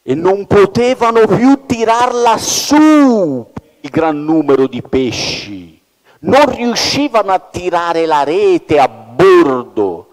e non potevano più tirarla su il gran numero di pesci, non riuscivano a tirare la rete a bordo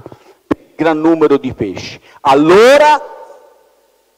il gran numero di pesci. Allora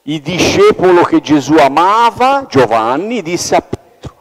il discepolo che Gesù amava, Giovanni, disse a Pietro,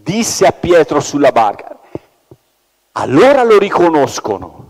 disse a Pietro sulla barca, allora lo riconoscono,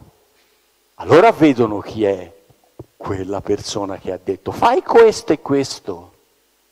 allora vedono chi è quella persona che ha detto fai questo e questo,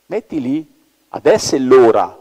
metti lì, adesso è l'ora.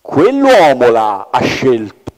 Quell'uomo là ha scelto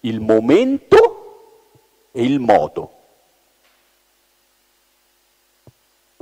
il momento e il modo.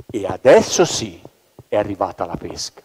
E adesso sì, è arrivata la pesca.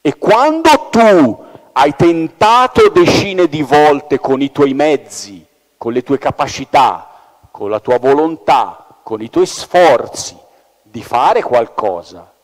E quando tu hai tentato decine di volte con i tuoi mezzi, con le tue capacità, con la tua volontà, con i tuoi sforzi di fare qualcosa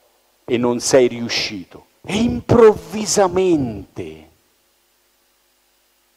e non sei riuscito, e improvvisamente,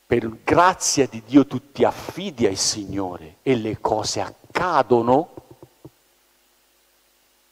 per grazia di Dio, tu ti affidi al Signore e le cose accadono,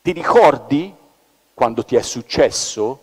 ti ricordi quando ti è successo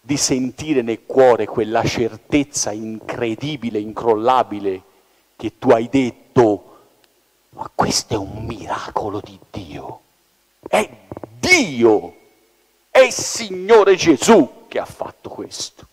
di sentire nel cuore quella certezza incredibile, incrollabile, che tu hai detto, ma questo è un miracolo di Dio. È Dio, è il Signore Gesù che ha fatto questo.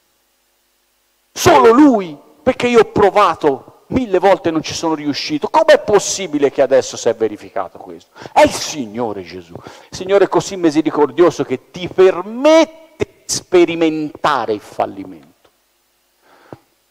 Solo Lui, perché io ho provato mille volte e non ci sono riuscito. Com'è possibile che adesso si è verificato questo? È il Signore Gesù. Il Signore è così misericordioso che ti permette sperimentare il fallimento.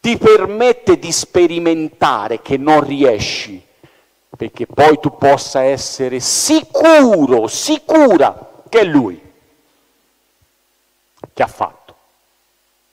Ti permette di sperimentare che non riesci, perché poi tu possa essere sicuro, sicura che è Lui che ha fatto,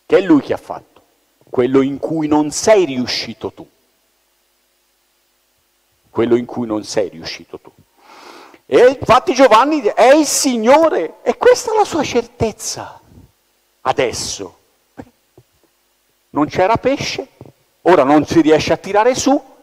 che è Lui che ha fatto, quello in cui non sei riuscito tu, quello in cui non sei riuscito tu. E infatti Giovanni è il Signore e questa è la sua certezza adesso. Non c'era pesce, ora non si riesce a tirare su,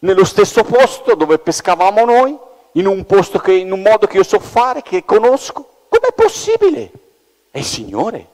nello stesso posto dove pescavamo noi, in un, posto che, in un modo che io so fare, che conosco. Com'è possibile? È il Signore,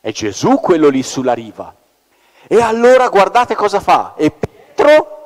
è Gesù quello lì sulla riva. E allora guardate cosa fa. E Pietro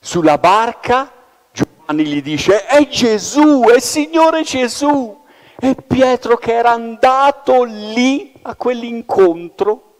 sulla barca, Giovanni gli dice, è Gesù, è il Signore Gesù. E Pietro che era andato lì a quell'incontro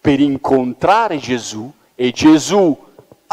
per incontrare Gesù e Gesù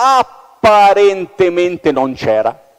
apparentemente non c'era.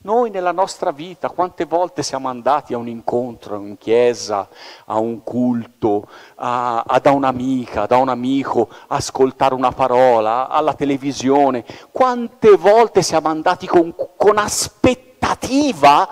Noi nella nostra vita quante volte siamo andati a un incontro, in chiesa, a un culto, a, a da un'amica, da un amico, ascoltare una parola, alla televisione, quante volte siamo andati con, con aspettativa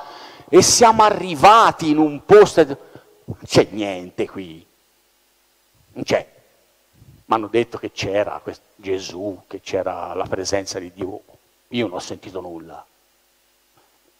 e siamo arrivati in un posto, non c'è niente qui, non c'è. Mi hanno detto che c'era Gesù, che c'era la presenza di Dio, io non ho sentito nulla.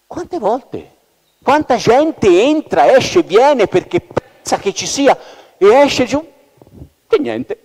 Quante volte? Quanta gente entra, esce, viene perché pensa che ci sia e esce giù e niente.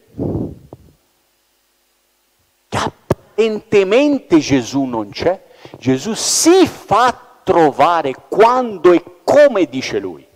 Che apparentemente Gesù non c'è, Gesù si fa trovare quando e come dice lui.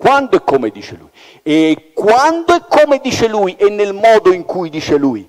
Quando e come dice lui. E quando e come dice lui e nel modo in cui dice lui,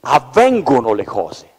avvengono le cose,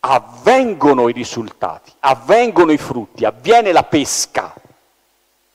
avvengono i risultati, avvengono i frutti, avviene la pesca.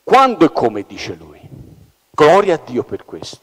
Quando e come dice lui. Gloria a Dio per questo.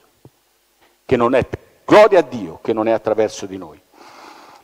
Che non è, gloria a Dio che non è attraverso di noi.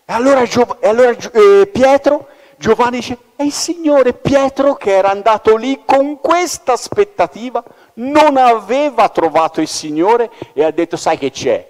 E allora, e allora eh, Pietro Giovanni dice, è il Signore Pietro che era andato lì con questa aspettativa, non aveva trovato il Signore e ha detto, sai che c'è?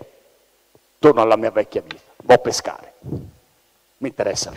Torno alla mia vecchia vita, vado a pescare, mi interessa.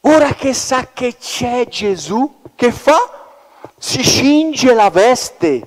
Ora che sa che c'è Gesù, che fa? Si cinge la veste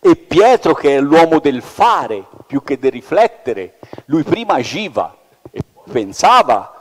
e Pietro, che è l'uomo del fare più che del riflettere, lui prima agiva e pensava,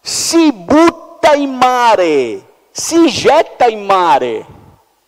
si butta in mare, si getta in mare,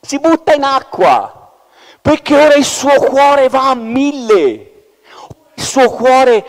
si butta in acqua, perché ora il suo cuore va a mille, il suo cuore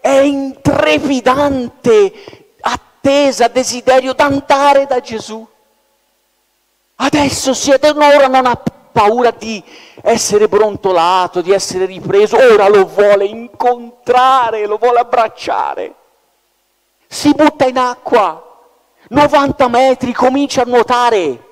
è intrepidante, attesa, desiderio d'andare da Gesù. Adesso siete, ora non ha paura di essere brontolato, di essere ripreso, ora lo vuole incontrare, lo vuole abbracciare. Si butta in acqua 90 metri, comincia a nuotare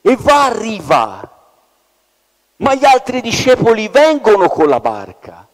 e va a riva. Ma gli altri discepoli vengono con la barca,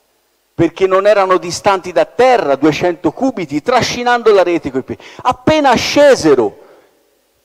perché non erano distanti da terra, 200 cubiti, trascinando la rete coi piedi. Appena scesero,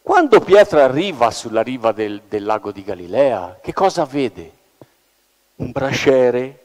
quando Pietro arriva sulla riva del, del lago di Galilea, che cosa vede? Un braciere,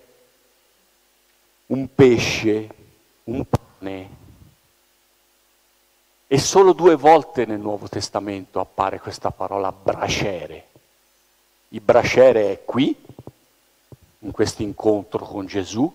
un pesce, un pane e solo due volte nel Nuovo Testamento appare questa parola braciere. Il braciere è qui in questo incontro con Gesù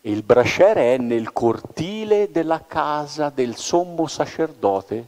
e il brasciere è nel cortile della casa del sommo sacerdote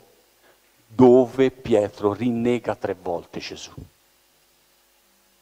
dove Pietro rinnega tre volte Gesù.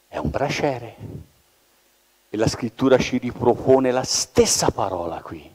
È un brasciere. E la scrittura ci ripropone la stessa parola qui.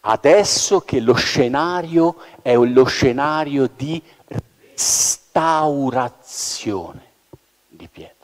Adesso che lo scenario è lo scenario di restaurazione di Pietro.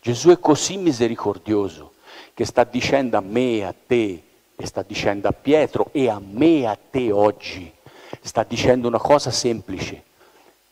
Gesù è così misericordioso che sta dicendo a me a te, e sta dicendo a Pietro e a me a te oggi, sta dicendo una cosa semplice.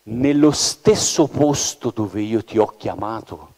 Nello stesso posto dove io ti ho chiamato,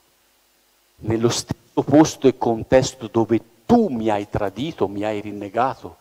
nello stesso posto e contesto dove tu mi hai tradito, mi hai rinnegato,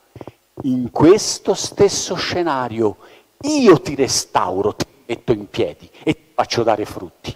in questo stesso scenario io ti restauro, ti metto in piedi e ti faccio dare frutti.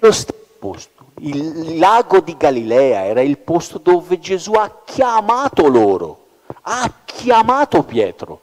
Nello stesso posto, il lago di Galilea era il posto dove Gesù ha chiamato loro, ha chiamato Pietro.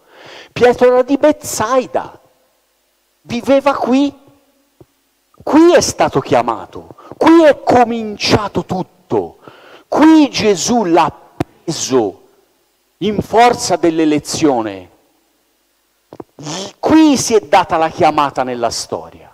Pietro era di Bezzaida, viveva qui, qui è stato chiamato, qui è cominciato tutto, qui Gesù l'ha preso in forza dell'elezione. Qui si è data la chiamata nella storia.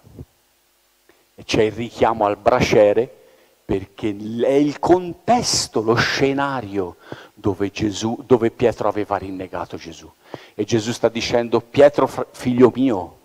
C'è il richiamo al braciere perché è il contesto, lo scenario dove, Gesù, dove Pietro aveva rinnegato Gesù. E Gesù sta dicendo, Pietro, figlio mio,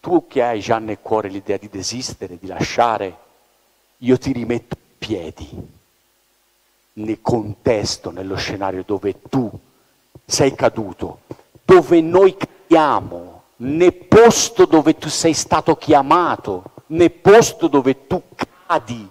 tu che hai già nel cuore l'idea di desistere, di lasciare, io ti rimetto in piedi nel contesto, nello scenario dove tu sei caduto, dove noi cadiamo, nel posto dove tu sei stato chiamato, nel posto dove tu cadi,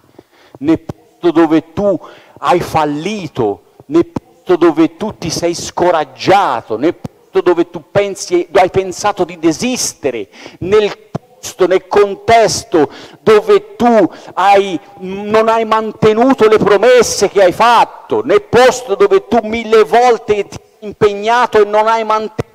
nel posto dove tu hai fallito, nel posto dove tu ti sei scoraggiato, nel posto dove tu pensi, hai pensato di desistere, nel posto, nel contesto dove tu hai, non hai mantenuto le promesse che hai fatto, nel posto dove tu mille volte ti hai impegnato e non hai mantenuto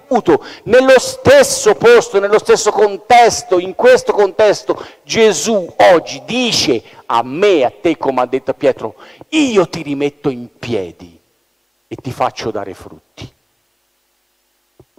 nello stesso posto, nello stesso contesto, in questo contesto, Gesù oggi dice a me, a te, come ha detto Pietro, io ti rimetto in piedi e ti faccio dare frutti.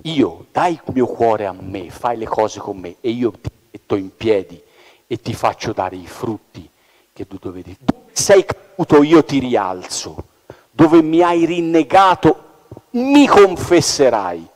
Io, dai il mio cuore a me, fai le cose con me e io ti metto in piedi e ti faccio dare i frutti che tu dovevi. Dove sei caduto io ti rialzo, dove mi hai rinnegato mi confesserai,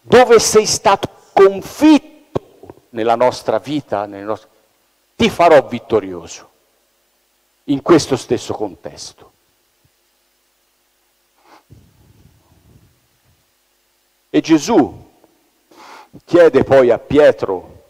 dove sei stato confitto nella nostra vita, nel nostro... ti farò vittorioso in questo stesso contesto. E Gesù chiede poi a Pietro,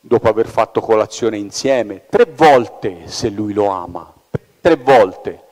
dopo aver fatto colazione insieme, tre volte se lui lo ama, tre volte.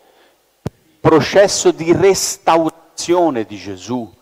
Processo di restaurazione di Gesù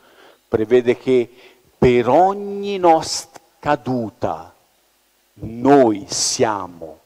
prevede che per ogni nostra caduta noi siamo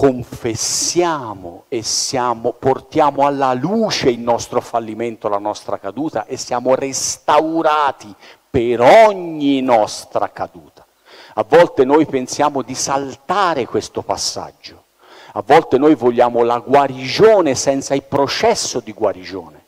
confessiamo e siamo, portiamo alla luce il nostro fallimento, la nostra caduta e siamo restaurati per ogni nostra caduta. A volte noi pensiamo di saltare questo passaggio, a volte noi vogliamo la guarigione senza il processo di guarigione,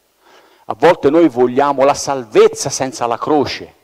a volte noi vogliamo la salvezza senza la croce,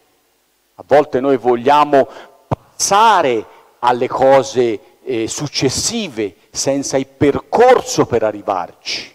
a volte noi vogliamo passare alle cose eh, successive senza il percorso per arrivarci.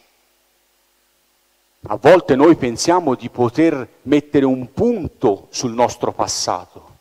A volte noi pensiamo di poter mettere un punto sul nostro passato,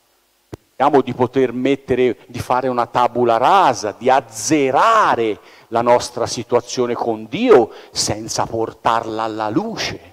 pensiamo di poter mettere, di fare una tabula rasa, di azzerare la nostra situazione con Dio senza portarla alla luce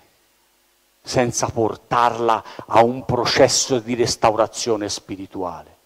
senza portarla a un processo di restaurazione spirituale.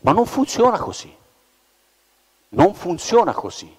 Ma non funziona così. Non funziona così.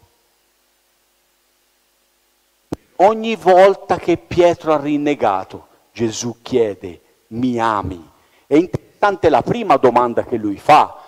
Ogni volta che Pietro ha rinnegato, Gesù chiede, mi ami? È interessante la prima domanda che lui fa,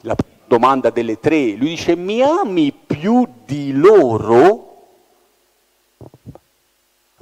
la domanda delle tre. Lui dice, mi ami più di loro?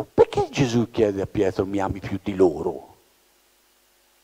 Perché Gesù chiede a Pietro, mi ami più di loro?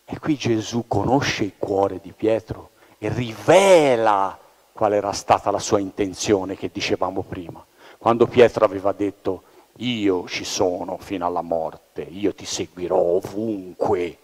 E qui Gesù conosce il cuore di Pietro e rivela qual era stata la sua intenzione che dicevamo prima. Quando Pietro aveva detto io ci sono fino alla morte, io ti seguirò ovunque,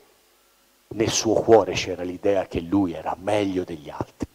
nel suo cuore c'era l'idea che lui era meglio degli altri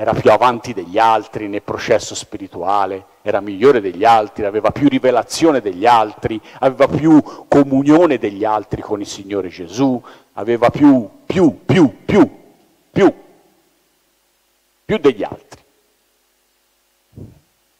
era più avanti degli altri nel processo spirituale, era migliore degli altri, aveva più rivelazione degli altri, aveva più comunione degli altri con il Signore Gesù, aveva più, più, più, più, più, più degli altri.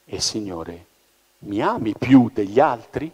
E Signore, mi ami più degli altri?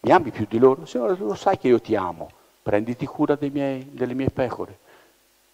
Mi ami più di loro? Signore, lo sai che io ti amo, prenditi cura miei, delle mie pecore.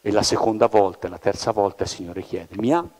E la seconda volta, la terza volta il Signore chiede, mi ami?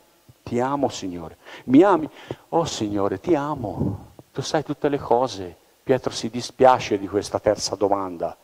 Ti amo Signore. Mi ami? Oh Signore, ti amo. Tu sai tutte le cose. Pietro si dispiace di questa terza domanda.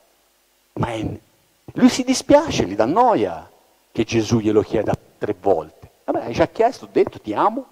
Ma è... lui si dispiace, gli dà noia che Gesù glielo chieda tre volte. Vabbè, hai già chiesto, ho detto ti amo.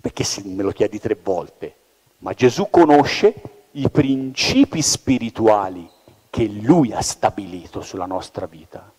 Perché me lo chiedi tre volte? Ma Gesù conosce i principi spirituali che lui ha stabilito sulla nostra vita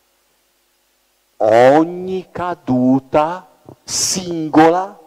ogni caduta singola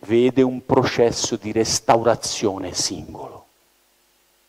vede un processo di restaurazione singolo.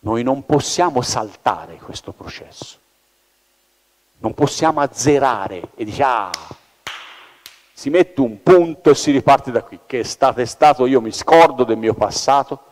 Noi non possiamo saltare questo processo. Non possiamo azzerare e dire, ah, si mette un punto e si riparte da qui. Che è stato è stato, io mi scordo del mio passato.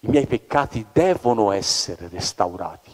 I miei peccati devono essere restaurati.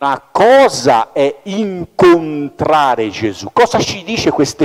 Una cosa è incontrare Gesù. Cosa ci dice questo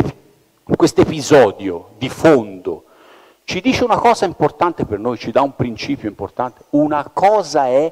episodio di fondo? Ci dice una cosa importante per noi, ci dà un principio importante. Una cosa è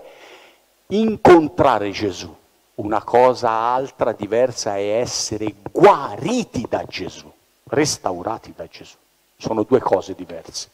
incontrare Gesù, una cosa altra, diversa è essere guariti da Gesù, restaurati da Gesù. Sono due cose diverse.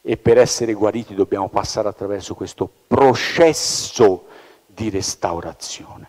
E per essere guariti dobbiamo passare attraverso questo processo di restaurazione.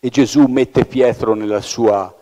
E Gesù mette Pietro nella sua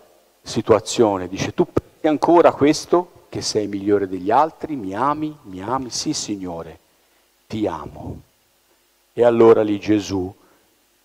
situazione, dice tu pensi ancora questo, che sei migliore degli altri, mi ami, mi ami, sì Signore, ti amo. E allora lì Gesù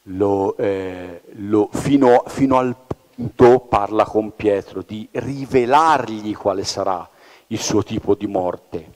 lo, eh, lo, fino, fino al punto parla con Pietro di rivelargli quale sarà il suo tipo di morte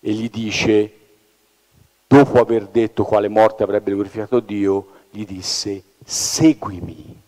e gli dice dopo aver detto quale morte avrebbe glorificato Dio, gli disse, seguimi,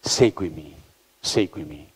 seguimi, seguimi,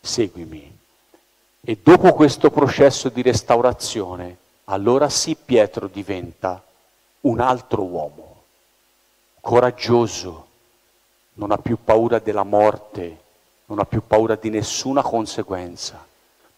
seguimi. E dopo questo processo di restaurazione, allora sì Pietro diventa un altro uomo, coraggioso, non ha più paura della morte, non ha più paura di nessuna conseguenza,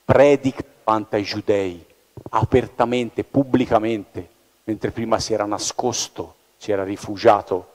predica davanti ai giudei, apertamente, pubblicamente, mentre prima si era nascosto, si era rifugiato,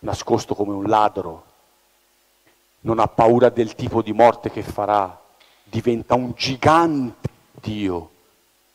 nascosto come un ladro, non ha paura del tipo di morte che farà, diventa un gigante Dio,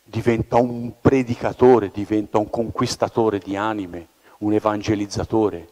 diventa un predicatore, diventa un conquistatore di anime, un evangelizzatore,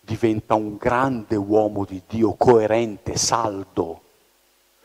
diventa un grande uomo di Dio, coerente, saldo,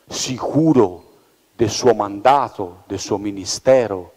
sicuro del suo mandato, del suo ministero.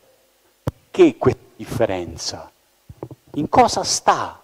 Che questa differenza? In cosa sta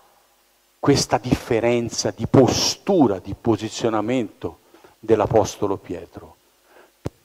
questa differenza di postura, di posizionamento dell'Apostolo Pietro?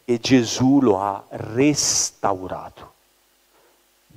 E Gesù lo ha restaurato.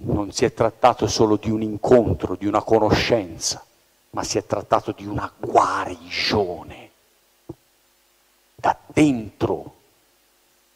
Non si è trattato solo di un incontro, di una conoscenza, ma si è trattato di una guarigione. Da dentro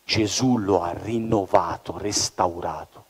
Gesù lo ha rinnovato, restaurato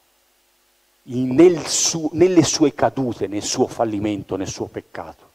nel su, nelle sue cadute, nel suo fallimento, nel suo peccato.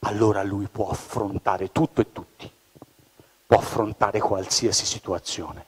Allora lui può affrontare tutto e tutti, può affrontare qualsiasi situazione.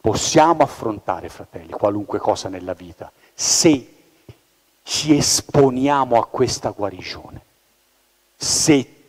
Possiamo affrontare, fratelli, qualunque cosa nella vita, se ci esponiamo a questa guarigione, se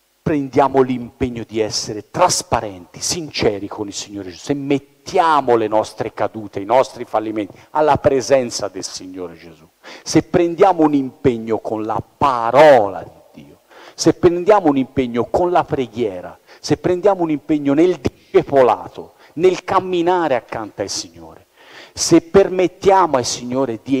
prendiamo l'impegno di essere trasparenti, sinceri con il Signore Gesù, se mettiamo mettiamo le nostre cadute, i nostri fallimenti alla presenza del Signore Gesù, se prendiamo un impegno con la parola di Dio, se prendiamo un impegno con la preghiera, se prendiamo un impegno nel discepolato, nel camminare accanto al Signore, se permettiamo al Signore di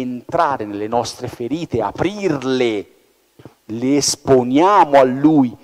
entrare nelle nostre ferite, aprirle, le esponiamo a Lui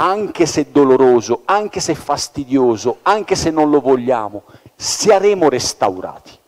anche se doloroso, anche se fastidioso, anche se non lo vogliamo, saremo restaurati.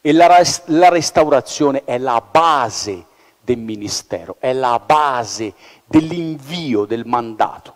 E la, la restaurazione è la base del ministero, è la base dell'invio del mandato,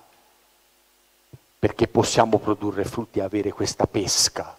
perché possiamo produrre frutti e avere questa pesca,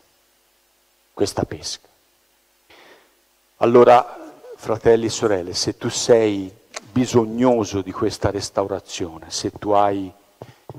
questa pesca. Allora, fratelli e sorelle, se tu sei bisognoso di questa restaurazione, se tu hai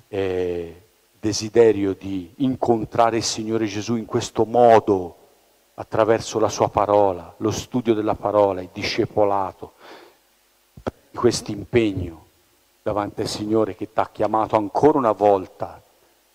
eh, desiderio di incontrare il Signore Gesù in questo modo, attraverso la sua parola, lo studio della parola, il discepolato, questo impegno davanti al Signore che ti ha chiamato ancora una volta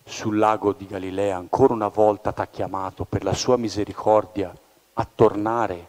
sul lago di Galilea, ancora una volta ti ha chiamato per la sua misericordia a tornare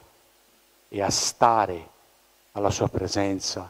e a stare alla sua presenza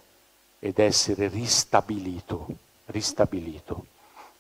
ed essere ristabilito, ristabilito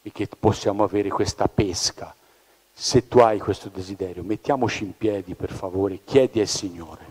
e che possiamo avere questa pesca. Se tu hai questo desiderio, mettiamoci in piedi per favore, chiedi al Signore.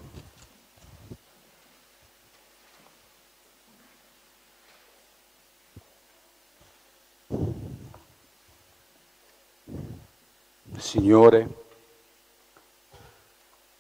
Signore,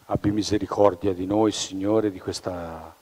abbi misericordia di noi, Signore, di questa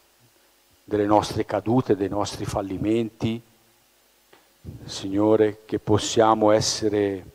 delle nostre cadute, dei nostri fallimenti, Signore, che possiamo essere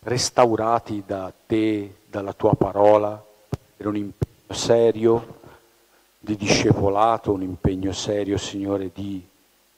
restaurati da te, dalla tua parola, per un impegno serio di discepolato, un impegno serio, Signore, di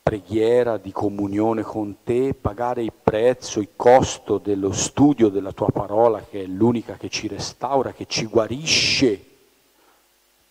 preghiera, di comunione con te, pagare il prezzo, il costo dello studio della tua parola, che è l'unica che ci restaura, che ci guarisce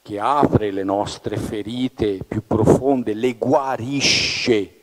che apre le nostre ferite più profonde, le guarisce,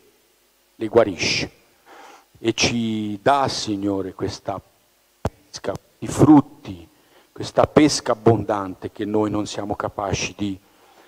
le guarisce e ci dà, Signore, questa pesca, i frutti, questa pesca abbondante che noi non siamo capaci di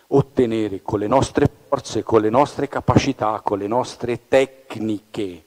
ottenere con le nostre forze, con le nostre capacità, con le nostre tecniche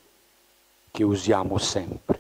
che usiamo sempre.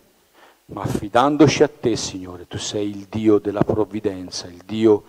Ma affidandoci a te, Signore, tu sei il Dio della provvidenza, il Dio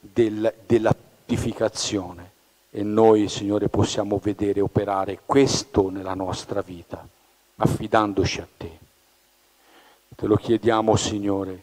del, della purificazione e noi, Signore, possiamo vedere operare questo nella nostra vita, affidandoci a te. Te lo chiediamo, Signore,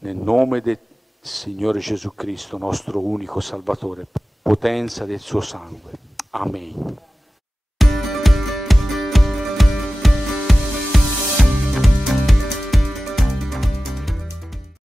nel nome del Signore Gesù Cristo, nostro unico Salvatore, potenza del suo sangue. Amen.